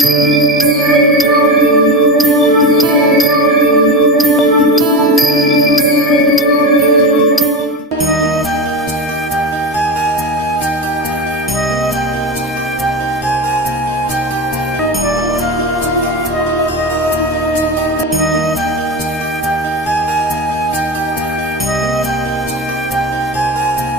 Música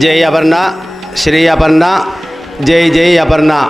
జై అపర్ణ శ్రీ అపర్ణ జై జై అపర్ణ.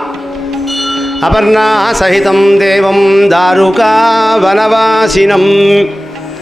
అపర్ణా సహితం దేవం దారుకా వనవాసినం.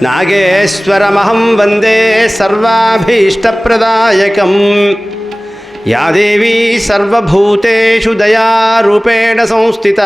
నాగేశ్వరమహం వందే సర్వాభీష్టప్రదాయకం. యా దేవీ సర్వభూతేషు దయారూపేణ సంస్థిత.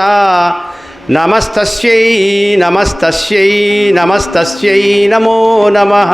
నమస్తస్యై నమస్తస్యై నమస్తస్యై నమో నమః.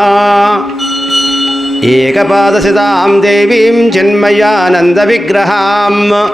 ఏకపాదశితాం దేవీం చిన్మయానంద విగ్రహాం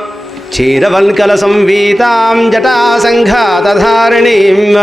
క్షీరవల్కల సంవీతాం చిన్మయానందవిగ్రహాం క్షీరవల్కలసంవీతాం జటాసङ्ఘాతధారిణీం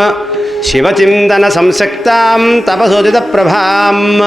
తపసోదిత ప్రభాం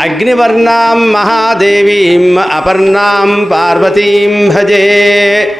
అగ్నివర్ణాం మహాదేవీం అపర్ణాం పార్వతీం భజే.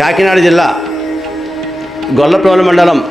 కాకినాడ జిల్లా గొల్లప్రోల మండలం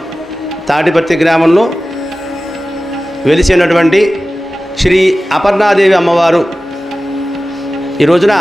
తాటిపర్తి గ్రామంలో వెలిసినటువంటి శ్రీ అపర్ణాదేవి అమ్మవారు. ఈ రోజున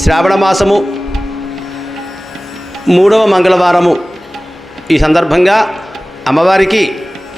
శ్రావణ మాసము మూడవ మంగళవారము. ఈ సందర్భంగా అమ్మవారికి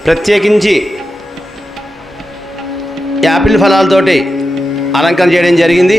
ప్రత్యేకించి యాపిల్ ఫలాలతోటి అలంకరణ చేయడం జరిగింది.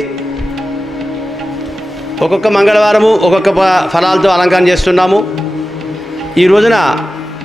ఒక్కొక్క మంగళవారము ఒక్కొక్క ఫలాలతో అలంకరణ చేస్తున్నాము. ఈ రోజున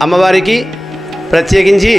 అమ్మవారికి ప్రత్యేకించి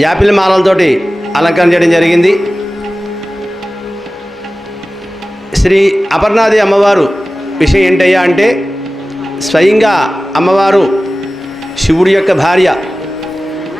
యాపిల్ మాలలతోటి అలంకరణ చేయడం జరిగింది. శ్రీ అపర్ణాది అమ్మవారు విషయం ఏంటయ్యా అంటే స్వయంగా అమ్మవారు శివుడి యొక్క భార్య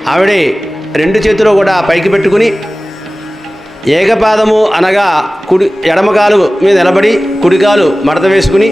ఆవిడే రెండు చేతులు కూడా పైకి పెట్టుకుని ఏకపాదము అనగా కుడి ఎడమకాలు మీద నిలబడి కుడికాలు మడత వేసుకుని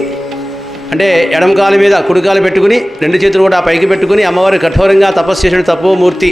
అంటే ఎడమకాలు మీద కుడికాలు పెట్టుకుని రెండు చేతులు కూడా పైకి పెట్టుకుని అమ్మవారు కఠోరంగా తపస్సు చేసిన తపోమూర్తి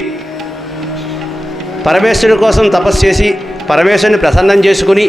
పరమేశ్వరుని కోసం తపస్సు చేసి పరమేశ్వరుని ప్రసన్నం చేసుకుని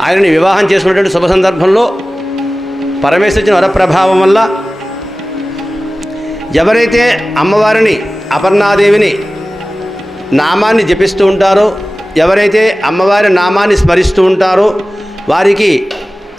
ఆయనని వివాహం చేసుకున్నటువంటి శుభ సందర్భంలో పరమేశ్వరుని వరప్రభావం వల్ల ఎవరైతే అమ్మవారిని అపర్ణాదేవిని నామాన్ని జపిస్తూ ఉంటారో ఎవరైతే అమ్మవారి నామాన్ని స్మరిస్తూ ఉంటారో వారికి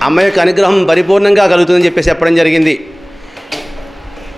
అమ్మ యొక్క అనుగ్రహం పరిపూర్ణంగా కలుగుతుందని చెప్పేసి చెప్పడం జరిగింది.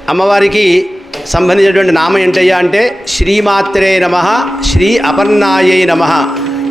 అమ్మవారికి సంబంధించినటువంటి నామం ఏంటయ్యా అంటే శ్రీమాత్రే నమ శ్రీ అపర్ణాయే నమ.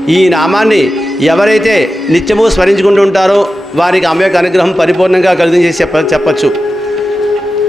ఈ నామాన్ని ఎవరైతే నిత్యము స్మరించుకుంటూ ఉంటారో వారికి అమ్మ యొక్క అనుగ్రహం పరిపూర్ణంగా కలిగించేసి చేసి చెప్ప చెప్పచ్చు.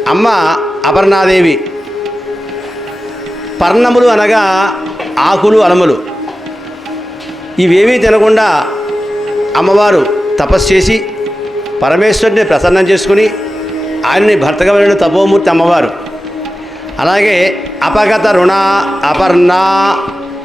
అమ్మ అపర్ణాదేవి పర్ణములు అనగా ఆకులు అలములు. ఇవేమీ తినకుండా అమ్మవారు తపస్సు చేసి పరమేశ్వరుని ప్రసన్నం చేసుకుని ఆయన్ని భర్తగా వెళ్ళిన తపోమూర్తి అమ్మవారు. అలాగే అపగత రుణ అపర్ణ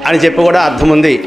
అని చెప్పి కూడా అర్థం ఉంది.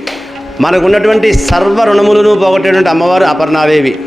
మనకున్నటువంటి సర్వ రుణములను పోగొట్టేటువంటి అమ్మవారు అపర్ణాదేవి.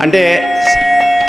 అంటే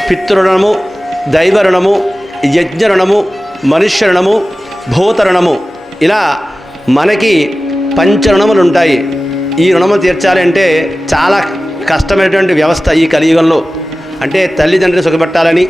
పితృణము దైవ రుణము యజ్ఞ రుణము మనుష్య రుణము భూత రుణము. ఇలా మనకి పంచ రుణములు ఉంటాయి. ఈ రుణము తీర్చాలి అంటే చాలా కష్టమైనటువంటి వ్యవస్థ ఈ కలియుగంలో. అంటే తల్లిదండ్రులు సుఖపెట్టాలని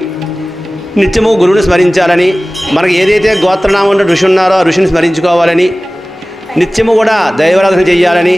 నిత్యము గురువుని స్మరించాలని మనకు ఏదైతే గోత్రనామంలో ఋషి ఉన్నారో ఆ ఋషిని స్మరించుకోవాలని నిత్యము కూడా దైవారాధన చేయాలని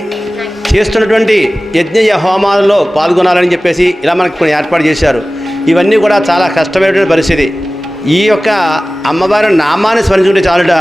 చేస్తున్నటువంటి యజ్ఞ హోమాలలో పాల్గొనాలని చెప్పేసి ఇలా మనకు కొన్ని ఏర్పాటు చేశారు. ఇవన్నీ కూడా చాలా కష్టమైనటువంటి పరిస్థితి. ఈ యొక్క అమ్మవారి నామాన్ని స్మరించుకుంటే చాలుట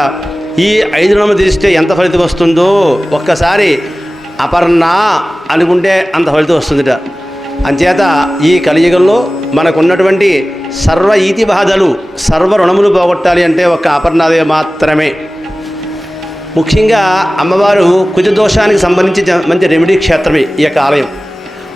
ఈ ఐదు నామం తీస్తే ఎంత ఫలితం వస్తుందో ఒక్కసారి అపర్ణ అనుకుంటే అంత ఫలితం వస్తుందిట. అంచేత ఈ కలియుగంలో మనకున్నటువంటి సర్వ ఈతి బాధలు సర్వ రుణములు పోగొట్టాలి అంటే ఒక అపర్ణాదేవి మాత్రమే. ముఖ్యంగా అమ్మవారు కుజదోషానికి సంబంధించి మంచి రెమెడీ క్షేత్రమే ఈ యొక్క ఆలయం.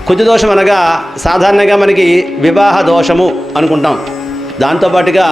కుజదోషం అనగా సాధారణంగా మనకి వివాహ దోషము అనుకుంటాం. దాంతోపాటుగా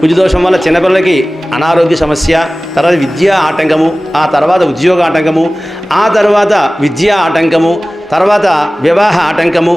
కుజదోషం వల్ల చిన్నపిల్లలకి అనారోగ్య సమస్య తర్వాత విద్యా ఆటంకము ఆ తర్వాత ఉద్యోగ ఆటంకము ఆ తర్వాత విద్యా ఆటంకము తర్వాత వివాహ ఆటంకము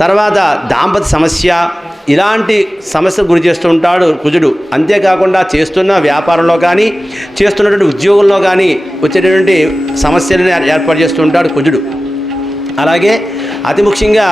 తర్వాత దాంపత్య సమస్య ఇలాంటి సమస్యలు గురి చేస్తుంటాడు కుజుడు. అంతేకాకుండా చేస్తున్న వ్యాపారంలో కానీ చేస్తున్నటువంటి ఉద్యోగంలో కానీ వచ్చేటటువంటి సమస్యలను ఏర్పాటు చేస్తుంటాడు కుజుడు. అలాగే అతి ముఖ్యంగా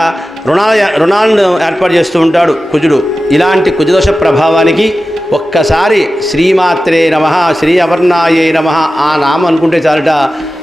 రుణాల రుణాలను ఏర్పాటు చేస్తూ ఉంటాడు కుజుడు. ఇలాంటి కుజదోష ప్రభావానికి ఒక్కసారి శ్రీమాత్రే నమ శ్రీ అవర్ణాయే నమ ఆ నామం అనుకుంటే చాలట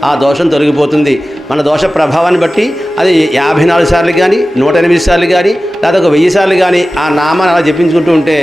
ఆ దోషం తొలగిపోతుంది. మన దోష ప్రభావాన్ని బట్టి అది యాభై నాలుగు సార్లు కానీ నూట ఎనిమిది సార్లు కానీ లేదా ఒక వెయ్యి సార్లు కానీ ఆ నామాన్ని అలా జపించుకుంటూ ఉంటే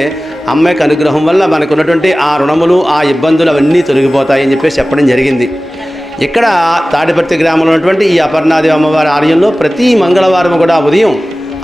అమ్మ యొక్క అనుగ్రహం వల్ల మనకు ఉన్నటువంటి ఆ రుణములు ఆ ఇబ్బందులు అవన్నీ తొలగిపోతాయని చెప్పేసి చెప్పడం జరిగింది. ఇక్కడ తాడిపర్తి గ్రామంలో ఉన్నటువంటి ఈ అపర్ణాదేవి అమ్మవారి ఆలయంలో ప్రతి మంగళవారం కూడా ఉదయం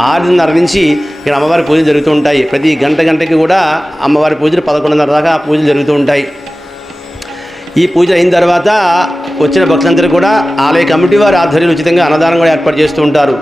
ఆరున్నర నుంచి ఇక్కడ అమ్మవారి పూజలు జరుగుతూ ఉంటాయి. ప్రతి గంట గంటకి కూడా అమ్మవారి పూజలు పదకొండున్నర దాకా పూజలు జరుగుతూ ఉంటాయి. ఈ పూజ అయిన తర్వాత వచ్చిన భక్తులందరూ కూడా ఆలయ కమిటీ వారి ఆధ్వర్యంలో ఉచితంగా అన్నదానం కూడా ఏర్పాటు చేస్తూ ఉంటారు.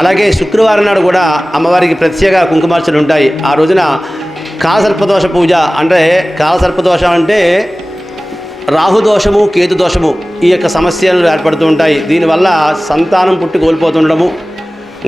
అలాగే శుక్రవారం నాడు కూడా అమ్మవారికి ప్రత్యేక కుంకుమార్చలు ఉంటాయి. ఆ రోజున కాలసర్పదోష పూజ అంటే కాలసర్పదోషం అంటే రాహుదోషము కేతు దోషము ఈ యొక్క సమస్యలు ఏర్పడుతూ ఉంటాయి. దీనివల్ల సంతానం పుట్టి కోల్పోతుండడము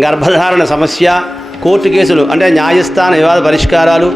గర్భధారణ సమస్య కోర్టు కేసులు అంటే న్యాయస్థాన వివాద పరిష్కారాలు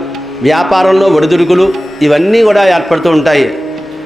వ్యాపారంలో ఒడిదుడుకులు ఇవన్నీ కూడా ఏర్పడుతూ ఉంటాయి.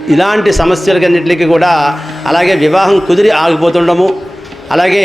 ఇలాంటి సమస్యలకన్నింటికి కూడా అలాగే వివాహం కుదిరి ఆగిపోతుండము. అలాగే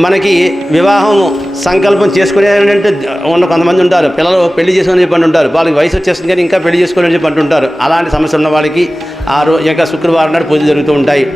మనకి వివాహం సంకల్పం చేసుకునేటంటే ఉన్న కొంతమంది ఉంటారు. పిల్లలు పెళ్ళి చేసుకుని చెప్పి ఉంటారు. వాళ్ళకి వయసు వచ్చేస్తుంది కానీ ఇంకా పెళ్ళి చేసుకోవాలని చెప్పి అంటుంటారు అలాంటి సమస్యలు ఉన్న వాళ్ళకి ఆ రోజు యొక్క శుక్రవారం నాడు పూజలు జరుగుతూ ఉంటాయి.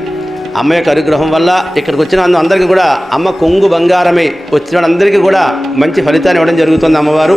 అమ్మ యొక్క అనుగ్రహం వల్ల ఇక్కడికి వచ్చిన అందరికీ కూడా అమ్మ కొంగు బంగారమే వచ్చిన వాళ్ళందరికీ కూడా మంచి ఫలితాన్ని ఇవ్వడం జరుగుతుంది అమ్మవారు.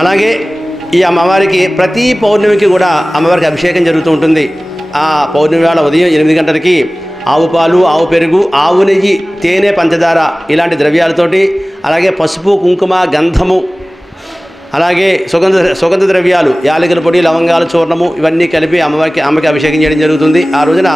అలాగే ఈ అమ్మవారికి ప్రతి పౌర్ణమికి కూడా అమ్మవారికి అభిషేకం జరుగుతూ ఉంటుంది. ఆ పౌర్ణమి వేళ ఉదయం ఎనిమిది గంటలకి ఆవు పాలు ఆవు పెరుగు ఆవు నెయ్యి తేనె పంచదార ఇలాంటి ద్రవ్యాలతోటి అలాగే పసుపు కుంకుమ గంధము అలాగే సుగంధ సుగంధ ద్రవ్యాలు యాలకుల పొడి లవంగాలు చూర్ణము ఇవన్నీ కలిపి అమ్మవారికి అమ్మకి అభిషేకం చేయడం జరుగుతుంది. ఆ రోజున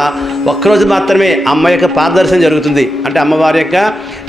ఒక్కరోజు మాత్రమే అమ్మ యొక్క పారదర్శనం జరుగుతుంది. అంటే అమ్మవారి యొక్క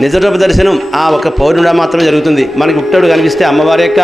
నిజరూప దర్శనం ఆ ఒక పౌర్ణమిలో మాత్రమే జరుగుతుంది. మనకి ఉట్టడు కనిపిస్తే అమ్మవారి యొక్క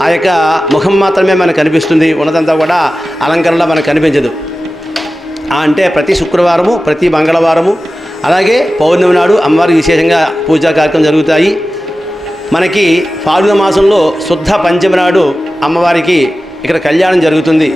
ఆ యొక్క ముఖం మాత్రమే మనకు కనిపిస్తుంది. ఉన్నదంతా కూడా అలంకరణలో మనకు కనిపించదు. అంటే ప్రతి శుక్రవారము ప్రతి మంగళవారము అలాగే పౌర్ణమి నాడు అమ్మవారికి విశేషంగా పూజా కార్యక్రమం జరుగుతాయి. మనకి ఫాల్గుణ మాసంలో శుద్ధ పంచమి నాడు అమ్మవారికి ఇక్కడ కళ్యాణం జరుగుతుంది.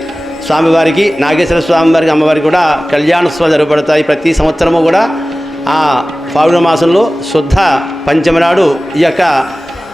స్వామివారికి నాగేశ్వర స్వామివారికి అమ్మవారికి కూడా కళ్యాణోత్సవాలు జరగబడతాయి ప్రతి సంవత్సరము కూడా ఆ ఫాల్గుణ మాసంలో శుద్ధ పంచమి నాడు ఈ యొక్క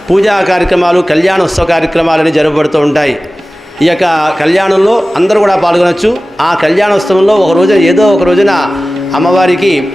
పూజా కార్యక్రమాలు కళ్యాణోత్సవ అనేవి జరగబడుతూ ఉంటాయి. ఈ యొక్క కళ్యాణంలో అందరూ కూడా పాల్గొనవచ్చు ఆ కళ్యాణోత్సవంలో ఒక రోజున ఏదో ఒక రోజున అమ్మవారికి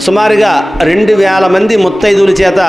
సుమారుగా రెండు వేల మంది ముత్తైదువుల చేత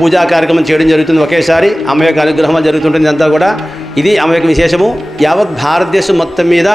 పూజా కార్యక్రమం చేయడం జరుగుతుంది ఒకేసారి అమ్మ యొక్క అనుగ్రహం జరుగుతుంటుంది అంతా కూడా. ఇది అమ్మ యొక్క విశేషము. యావత్ భారతదేశం మొత్తం మీద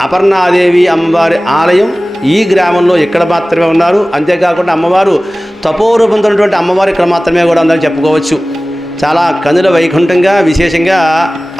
అపర్ణాదేవి అమ్మవారి ఆలయం ఈ గ్రామంలో ఇక్కడ మాత్రమే ఉన్నారు. అంతేకాకుండా అమ్మవారు తపోరూపంతో ఉన్నటువంటి అమ్మవారు ఇక్కడ మాత్రమే కూడా ఉందని చెప్పుకోవచ్చు. చాలా కనుల వైకుంఠంగా విశేషంగా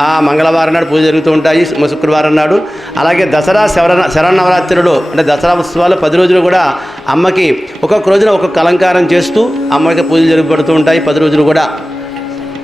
ఆ మంగళవారం నాడు పూజ జరుగుతూ ఉంటాయి శుక్రవారం నాడు. అలాగే దసరా శరణ శరణవరాత్రులు అంటే దసరా ఉత్సవాలు పది రోజులు కూడా అమ్మకి ఒక్కొక్క రోజున ఒక్కొక్క అలంకారం చేస్తూ అమ్మకి పూజలు జరుగుపడుతూ ఉంటాయి పది రోజులు కూడా.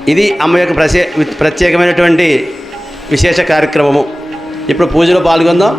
ఇది అమ్మ యొక్క ప్రత్యేకమైనటువంటి విశేష కార్యక్రమము. ఇప్పుడు పూజలో పాల్గొందాం.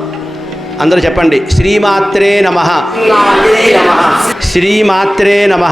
అందరూ చెప్పండి. శ్రీమాత్రే నమ. శ్రీమాత్రే నమ.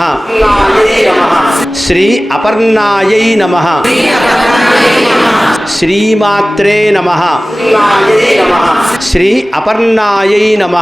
శ్రీ అపర్ణాయై నమ. శ్రీమాత్రే నమ. శ్రీ అపర్ణాయై నమ.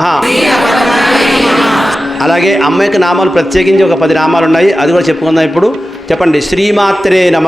అలాగే అమ్మాయికి నామాలు ప్రత్యేకించి ఒక పది నామాలు ఉన్నాయి అది కూడా చెప్పుకుందాం ఇప్పుడు. చెప్పండి. శ్రీమాత్రే నమ.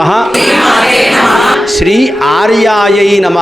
శ్రీ ఆర్యాయై నమ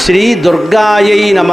శ్రీ దుర్గాయై నమ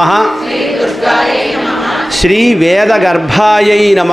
శ్రీ వేదగర్భాయై నమ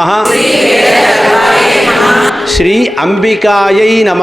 శ్రీ అంబికాయై నమ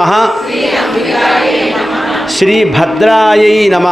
శ్రీ భద్రాయై నమ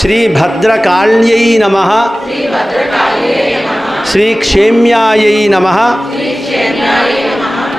శ్రీ భద్రకాళ్యై నమ శ్రీ క్షేమ్యాయై నమ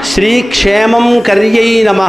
శ్రీ క్షేమం కర్యై నమ.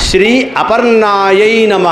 శ్రీ అపర్ణాయై నమ.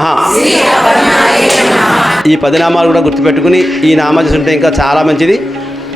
ఈ పది నామాలు కూడా గుర్తుపెట్టుకుని ఈ నామాలు ఉంటే ఇంకా చాలా మంచిది.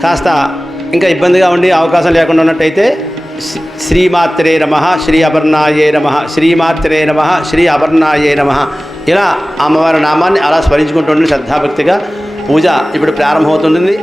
కాస్త ఇంకా ఇబ్బందిగా ఉండి అవకాశం లేకుండా ఉన్నట్టయితే శ్రీమాత్రే నమ శ్రీ అపర్ణాయే నమ శ్రీమాత్రే నమ శ్రీ అపర్ణాయే నమ. ఇలా అమ్మవారి నామాన్ని అలా స్మరించుకుంటుండే శ్రద్ధాభక్తిగా. పూజ ఇప్పుడు ప్రారంభమవుతుంది.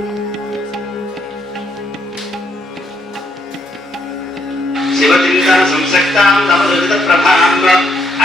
శివచింతన సంసక్తాం ప్రభాం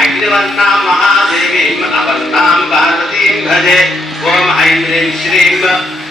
అగ్నివర్ణాం మహాదేవీం అపర్ణాం పార్వతీం భజే ఓం ఐం హ్రీం శ్రీం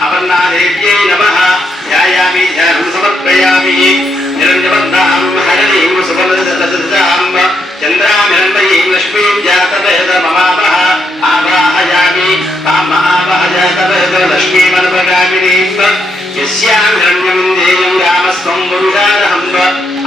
అపర్ణాదేవ్యై నమః ధ్యాయామి ధ్యానం సమర్పయామి నిరంజవర్ణాం హరణీం లక్ష్మీం జాతవేద ఆవాహయామి తామ ఆవాహ జాతవేద లక్ష్మీమనుపగామినీం యస్యాం హిరణ్యమిందేయం రామస్వం పురుషారహం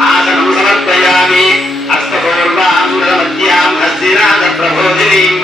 ఆసనం సమర్పయామి అస్తపూర్వాం మధ్యాం హస్తినాథ ప్రబోధినీం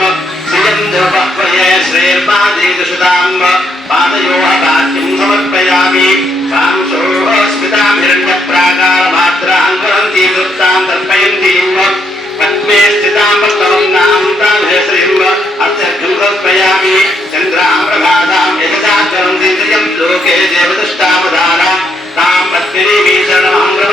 శ్రియం ధ్రువహ్వయే శ్రేర్మాదేశుతాం పాదయోః పాద్యం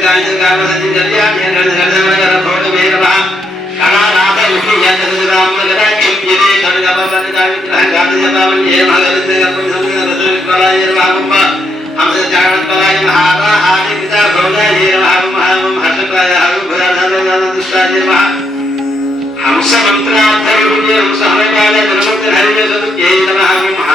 భేదమాగుండామి శ్రీగాయ గామ సత్యం కళ్యాణి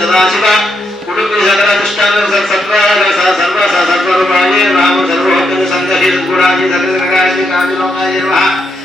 సదాశివ కుటుంబ సకల దుష్టాన సర్వ సర్వరూపాయ నమః సర్వోపద సంగహిత గుణాయ సకలగాయ కామిలోకాయ నమః కామేశ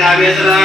కామేశదాన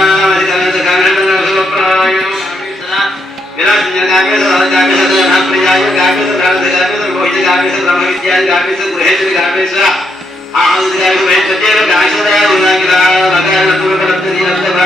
గృహేశ్వరి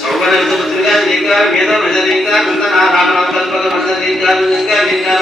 సౌగనరుతులుగా నీకా వేద నజరీకా నందనా రామరామకల్పక మసరీకా నందికా నింగా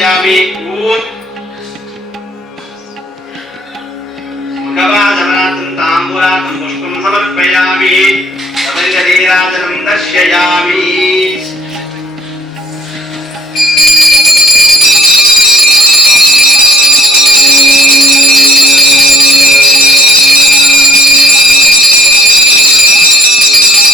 నాలికేశన సమర్పయామి ఊ ముఖవాసనార్థం తాంబూలార్థం పుష్పం సమర్పయామి శరీరాజనం దర్శయామి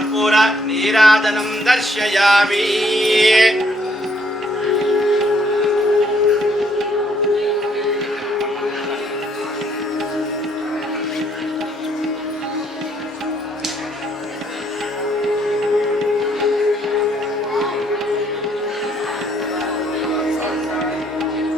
కర్పూర నీరాదనం దర్శయామి.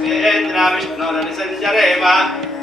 దేవేంద్ర విష్ణురని సంచరేవ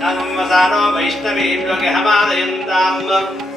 నమసానో వైష్ణవీం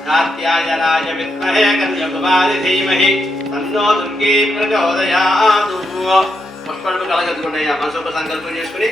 లోకహమాదయంతాం కాత్యాయనాయ విద్మహే కన్యకుమారి ధీమహి తన్నో దుర్గీ ప్రచోదయాదు పుష్పలు కలగదుకున్నాయి మనసు సంకల్పం చేసుకుని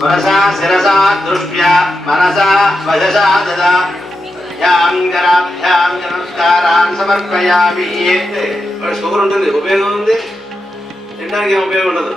మనసా శిరసా దృష్ట్యా మనసా వజసా దదా యాం గరాభ్యాం నమస్కారాన్ సమర్పయామి వాడి షుగర్ ఉంటుంది ఉపయోగం ఉంది? తినడానికి ఏం ఉపయోగం ఉండదు.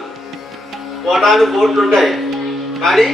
పోటాలు కోట్లు ఉంటాయి కానీ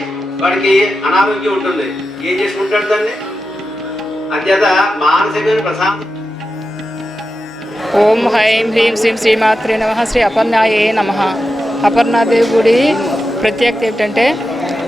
వాడికి అనారోగ్యం ఉంటుంది. ఏం చేసుకుంటాడు దాన్ని? అంచేత మానసికమైన ప్రశాంత ఓం హైం హ్రీం శ్రీం శ్రీమాత్రే నమ శ్రీ అపర్ణాయే నమ. అపర్ణాదేవి గుడి ప్రత్యేకత ఏమిటంటే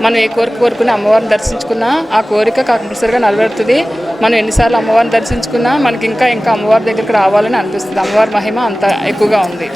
మనం ఏ కోరిక కోరుకుని అమ్మవారిని దర్శించుకున్నా ఆ కోరిక కంపల్సరిగా నిలబెడుతుంది మనం ఎన్నిసార్లు అమ్మవారిని దర్శించుకున్నా మనకి ఇంకా ఇంకా అమ్మవారి దగ్గరికి రావాలని అనిపిస్తుంది. అమ్మవారి మహిమ అంత ఎక్కువగా ఉంది.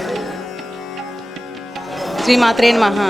శ్రీమాత్రే మహా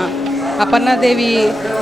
అపర్ణాదేవి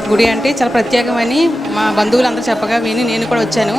గుడి అంటే చాలా ప్రత్యేకమని మా బంధువులందరూ చెప్పగా విని నేను కూడా వచ్చాను.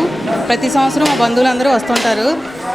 ప్రతి సంవత్సరం మా బంధువులందరూ వస్తుంటారు.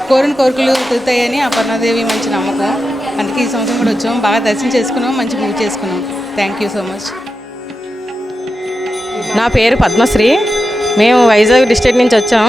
కోరిన కోరికలు తీరుతాయని అపర్ణాదేవి మంచి నమ్మకం. అందుకే ఈ సంవత్సరం కూడా వచ్చాం. బాగా దర్శనం చేసుకున్నాం. మంచి పూజ చేసుకున్నాం. థ్యాంక్ యూ సో మచ్ నా పేరు పద్మశ్రీ. మేము వైజాగ్ డిస్ట్రిక్ట్ నుంచి వచ్చాం.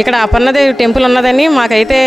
ఇక్కడ అపర్ణదేవి టెంపుల్ ఉన్నదని మాకైతే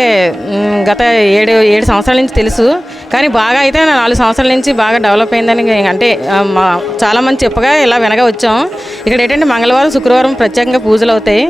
గత ఏడు ఏడు సంవత్సరాల నుంచి తెలుసు. కానీ బాగా అయితే నాలుగు సంవత్సరాల నుంచి బాగా డెవలప్ అయిందని అంటే మా చాలామంది చెప్పగా ఇలా వెనక వచ్చాం. ఇక్కడ ఏంటంటే మంగళవారం శుక్రవారం ప్రత్యేకంగా పూజలు అవుతాయి.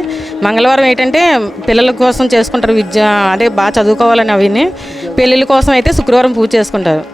మంగళవారం ఏంటంటే పిల్లల కోసం చేసుకుంటారు విద్య అంటే బాగా చదువుకోవాలని అవిని పెళ్ళిళ్ళ కోసం అయితే శుక్రవారం పూజ చేసుకుంటారు.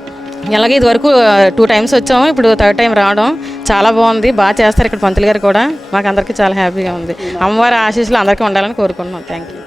ఇలాగే ఇది వరకు టూ టైమ్స్ వచ్చాము. ఇప్పుడు థర్డ్ టైం రావడం. చాలా బాగుంది. బాగా చేస్తారు ఇక్కడ పంతులు గారు కూడా. మాకు అందరికీ చాలా హ్యాపీగా ఉంది. అమ్మవారి ఆశీస్సులు అందరికీ ఉండాలని కోరుకుంటున్నాం. థ్యాంక్ యూ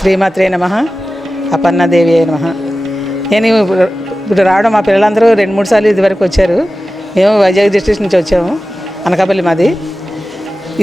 శ్రీమాత్రే నమ. అపర్ణదేవి నమ. నేను ఇప్పుడు ఇప్పుడు రావడం మా పిల్లలందరూ రెండు మూడు సార్లు ఇదివరకు వచ్చారు. మేము వైజాగ్ డిస్ట్రిక్ట్ నుంచి వచ్చాము. అనకాపల్లి మాది.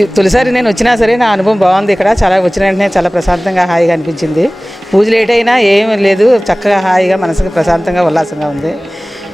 తొలిసారి నేను వచ్చినా సరే నా అనుభవం బాగుంది ఇక్కడ. చాలా వచ్చిన వెంటనే చాలా ప్రశాంతంగా హాయిగా అనిపించింది. పూజ లేట్ అయినా ఏం లేదు. చక్కగా హాయిగా మనసుకు ప్రశాంతంగా ఉల్లాసంగా ఉంది.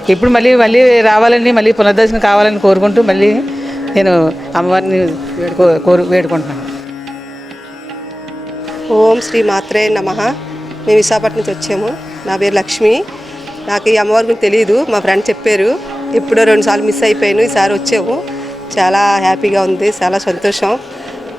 ఇప్పుడు మళ్ళీ మళ్ళీ రావాలని మళ్ళీ పునర్దర్శనం కావాలని కోరుకుంటూ మళ్ళీ నేను అమ్మవారిని కోరు వేడుకుంటున్నాను. ఓం శ్రీ మాత్రే నమ. మేము విశాఖపట్నం నుంచి వచ్చాము. నా పేరు లక్ష్మి. నాకు ఈ అమ్మవారి గురించి తెలియదు మా ఫ్రెండ్ చెప్పారు. ఎప్పుడో రెండుసార్లు మిస్ అయిపోయాను. ఈసారి వచ్చాము. చాలా హ్యాపీగా ఉంది చాలా సంతోషం.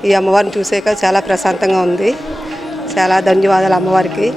ఈ అమ్మవారిని చూసాక చాలా ప్రశాంతంగా ఉంది. చాలా ధన్యవాదాలు అమ్మవారికి.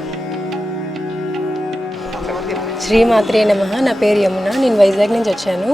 శ్రీమాత్రే నమ. నా పేరు యమున. నేను వైజాగ్ నుంచి వచ్చాను.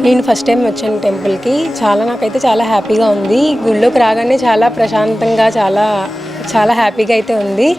నేను ఫస్ట్ టైం వచ్చాను టెంపుల్కి. చాలా నాకైతే చాలా హ్యాపీగా ఉంది. గుళ్ళోకి రాగానే చాలా ప్రశాంతంగా చాలా చాలా హ్యాపీగా అయితే ఉంది.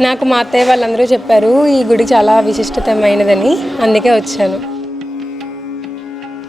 నాకు మా అత్తయ్య వాళ్ళందరూ చెప్పారు ఈ గుడి చాలా విశిష్టతమైనదని. అందుకే వచ్చాను.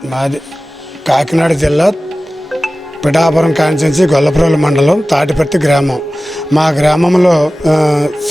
మాది కాకినాడ జిల్లా పిఠాపురం కాన్స్టెన్సీ గొల్లపురం మండలం తాటిపర్తి గ్రామం. మా గ్రామంలో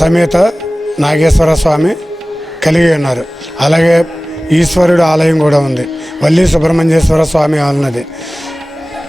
సమేత నాగేశ్వర స్వామి కలిగి ఉన్నారు. అలాగే ఈశ్వరుడు ఆలయం కూడా ఉంది. వల్లి సుబ్రహ్మణ్యేశ్వర స్వామి ఉన్నది.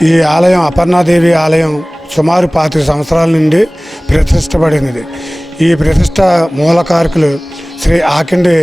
ఈ ఆలయం అపర్ణాదేవి ఆలయం సుమారు పాతిక సంవత్సరాల నుండి ప్రతిష్టపడినది ఈ ప్రతిష్ట మూలకారకులు శ్రీ ఆకిండి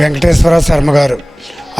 వెంకటేశ్వర శర్మ గారు.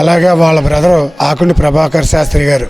అలాగే వాళ్ళ బ్రదరు ఆకుండి ప్రభాకర్ శాస్త్రి గారు.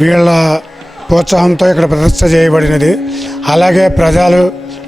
వీళ్ళ ప్రోత్సాహంతో ఇక్కడ ప్రతిష్ట చేయబడినది. అలాగే ప్రజలు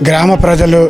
గ్రామ ప్రజలు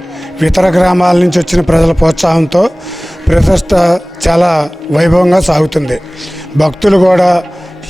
ఇతర గ్రామాల నుంచి వచ్చిన ప్రజల ప్రోత్సాహంతో ప్రతిష్ట చాలా వైభవంగా సాగుతుంది. భక్తులు కూడా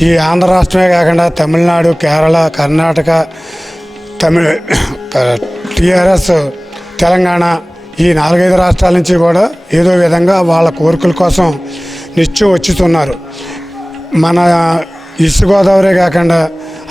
ఈ ఆంధ్ర రాష్ట్రమే కాకుండా తమిళనాడు కేరళ కర్ణాటక తమిళ టీఆర్ఎస్ తెలంగాణ ఈ నాలుగైదు రాష్ట్రాల నుంచి కూడా ఏదో విధంగా వాళ్ళ కోరికల కోసం నిత్యం వచ్చుతున్నారు మన ఈస్ట్ గోదావరి కాకుండా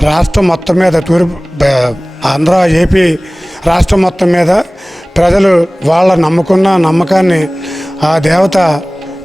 రాష్ట్రం మొత్తం మీద తూర్పు ఆంధ్ర ఏపీ రాష్ట్రం మొత్తం మీద ప్రజలు వాళ్ళ నమ్ముకున్న నమ్మకాన్ని ఆ దేవత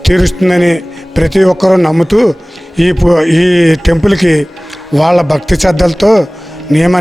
తీరుస్తుందని ప్రతి ఒక్కరూ నమ్ముతూ ఈ ఈ టెంపుల్కి వాళ్ళ భక్తి శ్రద్ధలతో నియమ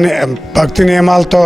భక్తి నియమాలతో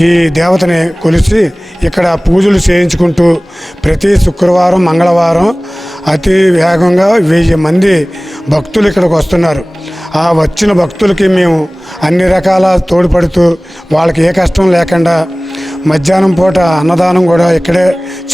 ఈ దేవతని కొలిచి ఇక్కడ పూజలు చేయించుకుంటూ ప్రతి శుక్రవారం మంగళవారం అతి వేగంగా వెయ్యి మంది భక్తులు ఇక్కడికి వస్తున్నారు. ఆ వచ్చిన భక్తులకి మేము అన్ని రకాల తోడ్పడుతూ వాళ్ళకి ఏ కష్టం లేకుండా మధ్యాహ్నం పూట అన్నదానం కూడా ఇక్కడే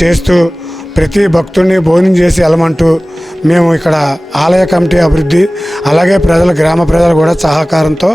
చేస్తూ ప్రతి భక్తుడిని భోజనం చేసి వెళ్ళమంటూ మేము ఇక్కడ ఆలయ కమిటీ అభివృద్ధి అలాగే ప్రజలు గ్రామ ప్రజలు కూడా సహకారంతో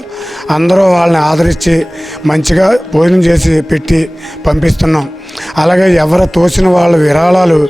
అందరూ వాళ్ళని ఆదరించి మంచిగా భోజనం చేసి పెట్టి పంపిస్తున్నాం. అలాగే ఎవరు తోచిన వాళ్ళ విరాళాలు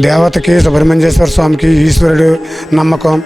దేవతకి సుబ్రహ్మణ్యేశ్వర స్వామికి ఈశ్వరుడు నమ్మకం.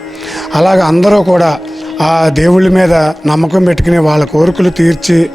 అలాగ అందరూ కూడా ఆ దేవుళ్ళ మీద నమ్మకం పెట్టుకుని వాళ్ళ కోరికలు తీర్చి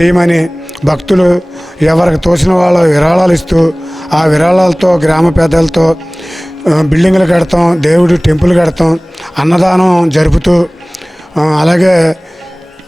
చేయమని భక్తులు ఎవరికి తోచిన వాళ్ళ విరాళాలు ఇస్తూ ఆ విరాళాలతో గ్రామ పేదలతో బిల్డింగ్లు కడతాం దేవుడు టెంపుల్ కడతాం అన్నదానం జరుపుతూ అలాగే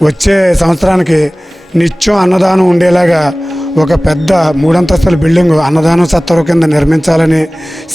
వచ్చే సంవత్సరానికి నిత్యం అన్నదానం ఉండేలాగా ఒక పెద్ద మూడంతస్తుల బిల్డింగ్ అన్నదానం సత్వరం కింద నిర్మించాలని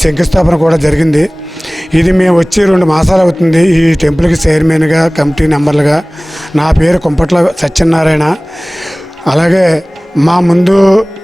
శంకుస్థాపన కూడా జరిగింది. ఇది మేము వచ్చి రెండు మాసాలు అవుతుంది ఈ టెంపుల్కి చైర్మన్గా కమిటీ మెంబర్లుగా. నా పేరు కుంపట్ల సత్యనారాయణ. అలాగే మా ముందు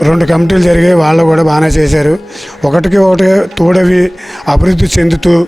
రెండు కమిటీలు జరిగాయి వాళ్ళు కూడా బాగానే చేశారు. ఒకటికి ఒకటి తోడవి అభివృద్ధి చెందుతూ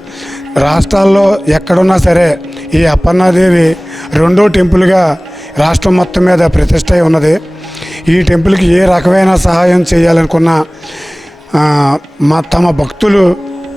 రాష్ట్రాల్లో ఎక్కడున్నా సరే ఈ అప్పన్నాదేవి రెండో టెంపుల్గా రాష్ట్రం మొత్తం మీద ప్రతిష్ట అయి ఉన్నది. ఈ టెంపుల్కి ఏ రకమైన సహాయం చేయాలనుకున్నా మా తమ భక్తులు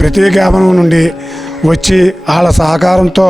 ప్రతి గ్రామం నుండి వచ్చి వాళ్ళ సహకారంతో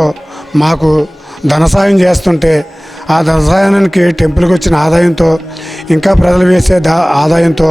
మాకు ధన సాయం చేస్తుంటే ఆ ధనసాయానికి టెంపుల్కి వచ్చిన ఆదాయంతో ఇంకా ప్రజలు వేసే దా ఆదాయంతో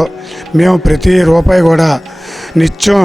మేము ప్రతి రూపాయి కూడా నిత్యం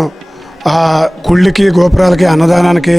ఆ గుళ్ళకి గోపురాలకి అన్నదానానికి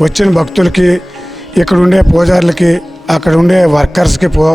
వచ్చిన భక్తులకి ఇక్కడ ఉండే పూజారులకి అక్కడ ఉండే వర్కర్స్కి పో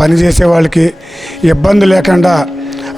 పని చేసే వాళ్ళకి ఇబ్బంది లేకుండా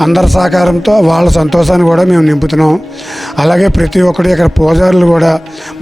అందరి సహకారంతో వాళ్ళ సంతోషాన్ని కూడా మేము నింపుతున్నాం. అలాగే ప్రతి ఒక్కరు ఇక్కడ పూజారులు కూడా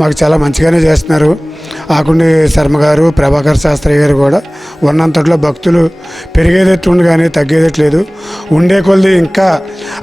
మాకు చాలా మంచిగానే చేస్తున్నారు. ఆకుండి శర్మ గారు ప్రభాకర్ శాస్త్రి గారు కూడా ఉన్నంతట్లో భక్తులు పెరిగేదెట్టుండి కానీ తగ్గేదట్లేదు ఉండే కొలది ఇంకా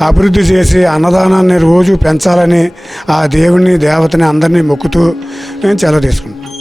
అభివృద్ధి చేసి అన్నదానాన్ని రోజు పెంచాలని ఆ దేవుణ్ణి దేవతని అందరినీ మొక్కుతూ నేను సెలవు తీసుకుంటున్నాను.